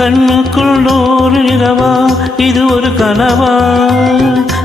கண்ணுக்குள் நூறு நிலவா இது ஒரு கனவா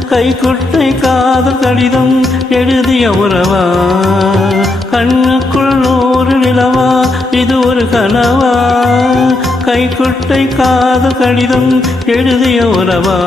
கைக்குட்டை காதல் கடிதம் எழுதிய உறவா கண்ணுக்குள் நூறு ஒரு கனவா? கைக்குட்டை காது கடிதம் எழுதிய உறவா?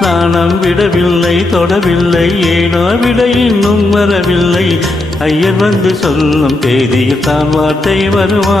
நான் நம்பிடவில்லை தொடவில்லை ஏனோ விட இன்னும் வரவில்லை. ஐயர் வந்து சொல்லும் தேதியில் தான் வார்த்தை வருமா?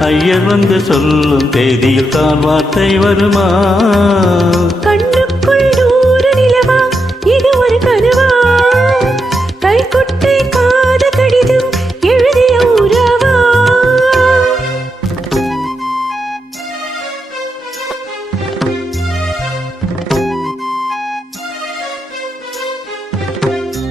ஐயர் வந்து சொல்லும் தேதியில் தான் வார்த்தை வருமா?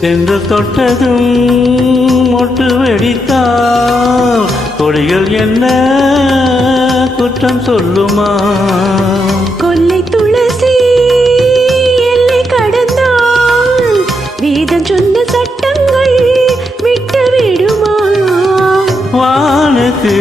என்று தொட்டதும் மொட்டு வெடித்தால் கொடிகள் என்ன குற்றம் சொல்லுமா? கொல்லை துளசி எல்லை கடந்தால் வேதம் சொன்ன சட்டங்கள் விட்டு விடுமா? வானுக்கு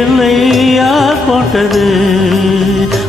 எல்லை யார் போட்டது?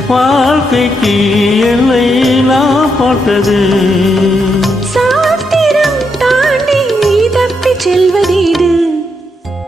வாழ்க்கைக்கு எல்லை நான் போட்டது.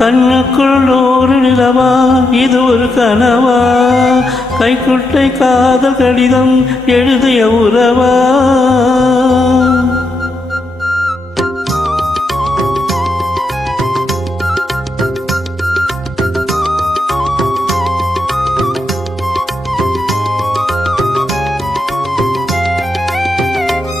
கண்ணுக்குள் ஒரு நிலவா இது ஒரு கனவா? கைக்குட்டை காதல் கடிதம் எழுதிய உறவா?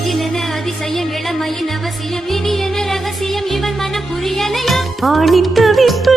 இதிலென அதிசயம் இளமையின் அவசியம் இனி என ரகசியம் இவன் மனம் புரியலையா ஆணின் தவிப்பு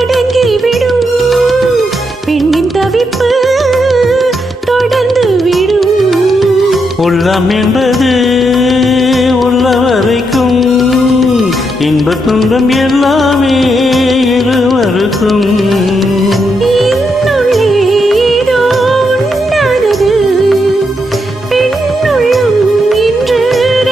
அடங்கி விடும். பெண்ணின் தவிப்பு தொடர்ந்து விடும். உள்ளம் என்பது உள்ள வரைக்கும் இன்பத் துன்பம் எல்லாமே இருவருக்கும்.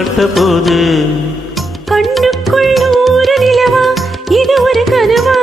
ஒன்றுபட்ட போது கண்ணுக்குள் நூறு நிலவா இது ஒரு கனவா?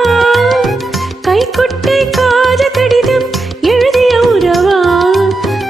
கைக்குட்டை காத கடிதம் எழுதிய உறவா?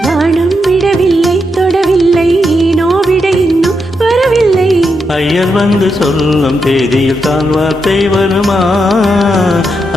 நானும் விடவில்லை தொடவில்லை ஏனோ விட இன்னும் வரவில்லை. ஐயர் வந்து சொல்லும் தேதியில் தான் வார்த்தை வருமா?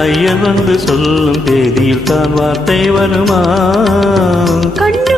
ஐயர் வந்து சொல்லும் தேதியில் தான் வார்த்தை வருமா? கண்ணுக்குள்